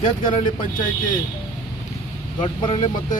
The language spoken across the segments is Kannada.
ಕೇತ್ಗನಹಳ್ಳಿ ಪಂಚಾಯಿತಿ ದೊಡ್ಡಮರಳ್ಳಿ ಮತ್ತು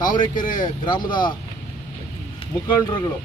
ತಾವರೆಕೆರೆ ಗ್ರಾಮದ ಮುಖಂಡರುಗಳು.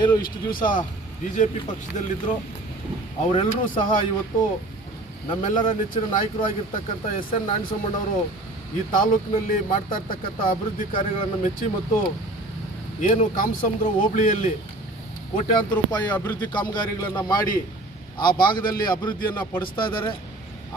ಏನು ಇಷ್ಟು ದಿವಸ ಬಿ ಜೆ ಪಿ ಪಕ್ಷದಲ್ಲಿದ್ದರು ಅವರೆಲ್ಲರೂ ಸಹ ಇವತ್ತು ನಮ್ಮೆಲ್ಲರ ನೆಚ್ಚಿನ ನಾಯಕರು ಆಗಿರ್ತಕ್ಕಂಥ ಎಸ್ ಎನ್ ನಾಣಸಮ್ಮಣ್ಣವರು ಈ ತಾಲೂಕಿನಲ್ಲಿ ಮಾಡ್ತಾ ಇರ್ತಕ್ಕಂಥ ಅಭಿವೃದ್ಧಿ ಕಾರ್ಯಗಳನ್ನು ಮೆಚ್ಚಿ ಮತ್ತು ಏನು ಕಾಮಸಮುದ್ರ ಹೋಬಳಿಯಲ್ಲಿ ಕೋಟ್ಯಾಂತರ ರೂಪಾಯಿ ಅಭಿವೃದ್ಧಿ ಕಾಮಗಾರಿಗಳನ್ನು ಮಾಡಿ ಆ ಭಾಗದಲ್ಲಿ ಅಭಿವೃದ್ಧಿಯನ್ನು ಪಡಿಸ್ತಾ ಇದ್ದಾರೆ.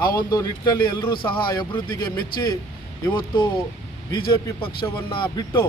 ಆ ಒಂದು ನಿಟ್ಟಿನಲ್ಲಿ ಎಲ್ಲರೂ ಸಹ ಅಭಿವೃದ್ಧಿಗೆ ಮೆಚ್ಚಿ ಇವತ್ತು ಬಿ ಜೆ ಪಿ ಪಕ್ಷವನ್ನು ಬಿಟ್ಟು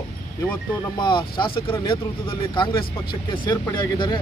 ಇವತ್ತು ನಮ್ಮ ಶಾಸಕರ ನೇತೃತ್ವದಲ್ಲಿ ಕಾಂಗ್ರೆಸ್ ಪಕ್ಷಕ್ಕೆ ಸೇರ್ಪಡೆಯಾಗಿದ್ದಾರೆ.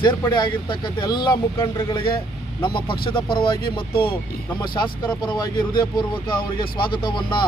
ಸೇರ್ಪಡೆ ಆಗಿರ್ತಕ್ಕಂಥ ಎಲ್ಲ ಮುಖಂಡರುಗಳಿಗೆ ನಮ್ಮ ಪಕ್ಷದ ಪರವಾಗಿ ಮತ್ತು ನಮ್ಮ ಶಾಸಕರ ಪರವಾಗಿ ಹೃದಯಪೂರ್ವಕ ಅವರಿಗೆ ಸ್ವಾಗತವನ್ನು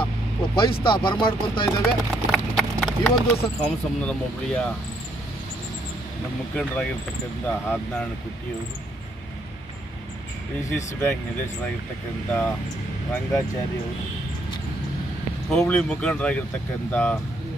ಬಯಸ್ತಾ ಬರಮಾಡ್ಕೊತಾ ಇದ್ದೇವೆ. ಈ ಒಂದು ನಮ್ಮ ಹೋಬಳಿಯ ನಮ್ಮ ಮುಖಂಡರಾಗಿರ್ತಕ್ಕಂಥ ಹಾದ್ನಾರಾಯಣ ಕುಟ್ಟಿಯವರು ಡಿ ಸಿ ಸಿ ಬ್ಯಾಂಕ್ ನಿರ್ದೇಶಕರಾಗಿರ್ತಕ್ಕಂಥ ರಂಗಾಚಾರಿ ಅವರು ಹೋಬಳಿ ಮುಖಂಡರಾಗಿರ್ತಕ್ಕಂಥ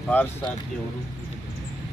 ಪಾರ್ಸಾರ್ಥಿಯವರು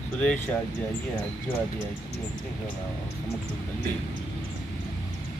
ಸುರೇಶ್ ಆದಿಯಾಗಿ ಅಜ್ಜು ಆದಿಯಾಗಿ ವೆಂಕಟೇಶ್ವರ ಸಮಕ್ಷಮದಲ್ಲಿ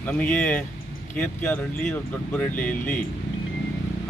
ನಮಗೆ ಕೇತ್ಕಾರಹಳ್ಳಿ ದೊಡ್ಡಬರಹಳ್ಳಿಯಲ್ಲಿ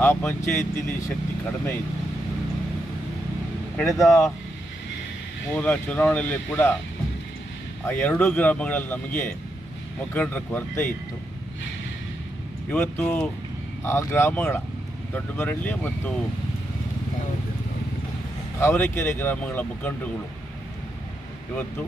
ಆ ಪಂಚಾಯಿತಿಲಿ ಶಕ್ತಿ ಕಡಿಮೆ ಇತ್ತು ಕಳೆದ ಮೂರ ಚುನಾವಣೆಯಲ್ಲಿ ಕೂಡ ಆ ಎರಡೂ ಗ್ರಾಮಗಳಲ್ಲಿ ನಮಗೆ ಮುಖಂಡರ ಕೊರತೆ ಇತ್ತು. ಇವತ್ತು ಆ ಗ್ರಾಮಗಳ, ದೊಡ್ಡಬರಳ್ಳಿ ಮತ್ತು ಅವರೆಕೆರೆ ಗ್ರಾಮಗಳ ಮುಖಂಡರುಗಳು ಇವತ್ತು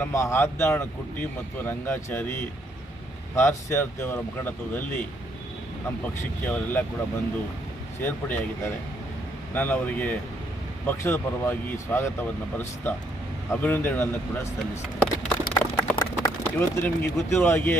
ನಮ್ಮ ಹಾದ್ನಾರಾಯಣ ಕುಟ್ಟಿ ಮತ್ತು ರಂಗಾಚಾರಿ ಪಾರ್ಸ್ಯಾರ್ಥಿಯವರ ಮುಖಂಡತ್ವದಲ್ಲಿ ನಮ್ಮ ಪಕ್ಷಕ್ಕೆ ಅವರೆಲ್ಲ ಕೂಡ ಬಂದು ಸೇರ್ಪಡೆಯಾಗಿದ್ದಾರೆ. ನಾನು ಅವರಿಗೆ ಪಕ್ಷದ ಪರವಾಗಿ ಸ್ವಾಗತವನ್ನು ಬರೆಸ್ತಾ ಅಭಿನಂದನೆಗಳನ್ನು ಕೂಡ ಸಲ್ಲಿಸ್ತೇನೆ ಇವತ್ತು ನಿಮಗೆ ಗೊತ್ತಿರೋ ಹಾಗೆ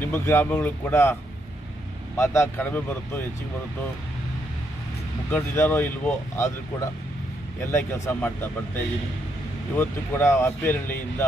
ನಿಮ್ಮ ಗ್ರಾಮಗಳು ಕೂಡ ಮತ ಕಡಿಮೆ ಬರುತ್ತೋ, ಹೆಚ್ಚಿಗೆ ಬರುತ್ತೋ ಮುಖಂಡರಿದ್ದಾರೋ ಇಲ್ವೋ ಆದರೂ ಕೂಡ ಎಲ್ಲ ಕೆಲಸ ಮಾಡ್ತಾ ಬರ್ತಾ ಇದ್ದೀನಿ. ಇವತ್ತು ಕೂಡ ಅಪ್ಪೇರಳ್ಳಿಯಿಂದ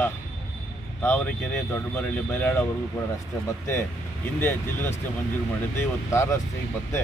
ತಾವರೆಕೆರೆ, ದೊಡ್ಡಮರಳ್ಳಿ ಮೈಲಾಡವರೆಗೂ ಕೂಡ ರಸ್ತೆ ಮತ್ತೆ ಹಿಂದೆ ಜಿಲ್ಲೆ ರಸ್ತೆ ಮಂಜೂರು ಮಾಡಿದ್ದೆ. ಇವತ್ತು ತಾರ ರಸ್ತೆಗೆ ಮತ್ತೆ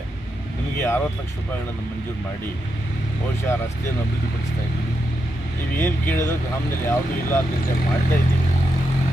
ನಿಮಗೆ ಅರವತ್ತು ಲಕ್ಷ ರೂಪಾಯಿಗಳನ್ನು ಮಂಜೂರು ಮಾಡಿ ಬಹುಶಃ ರಸ್ತೆಯನ್ನು ಅಭಿವೃದ್ಧಿಪಡಿಸ್ತಾ ಇದ್ದೀವಿ ನೀವು ಏನು ಕೇಳಿದ್ರು ಗ್ರಾಮದಲ್ಲಿ ಯಾವುದೂ ಇಲ್ಲ ಅಂತ ಮಾಡ್ತಾ ಇದ್ದೀವಿ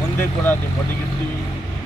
ಮುಂದೆ ಕೂಡ ನೀವು ಒಟ್ಟಿಗಿರ್ತೀವಿ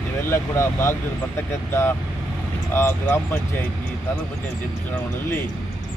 ನೀವೆಲ್ಲ ಕೂಡ ಭಾಗದಲ್ಲಿ ಬರ್ತಕ್ಕಂಥ ಗ್ರಾಮ ಪಂಚಾಯಿತಿ, ತಾಲೂಕು ಪಂಚಾಯಿತಿ ಚುನಾವಣೆಯಲ್ಲಿ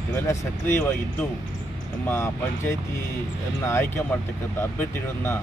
ಇವೆಲ್ಲ ಸಕ್ರಿಯವಾಗಿದ್ದು ನಮ್ಮ ಪಂಚಾಯಿತಿಯನ್ನು ಆಯ್ಕೆ ಮಾಡ್ತಕ್ಕಂಥ ಅಭ್ಯರ್ಥಿಗಳನ್ನು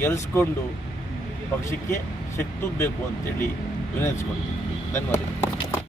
ಗೆಲ್ಲಿಸ್ಕೊಂಡು ಪಕ್ಷಕ್ಕೆ ಶಕ್ತಿ ಬೇಕು ಅಂತೇಳಿ ವಿನಂತಿಸ್ಕೊಳ್ತೀವಿ ಧನ್ಯವಾದಗಳು.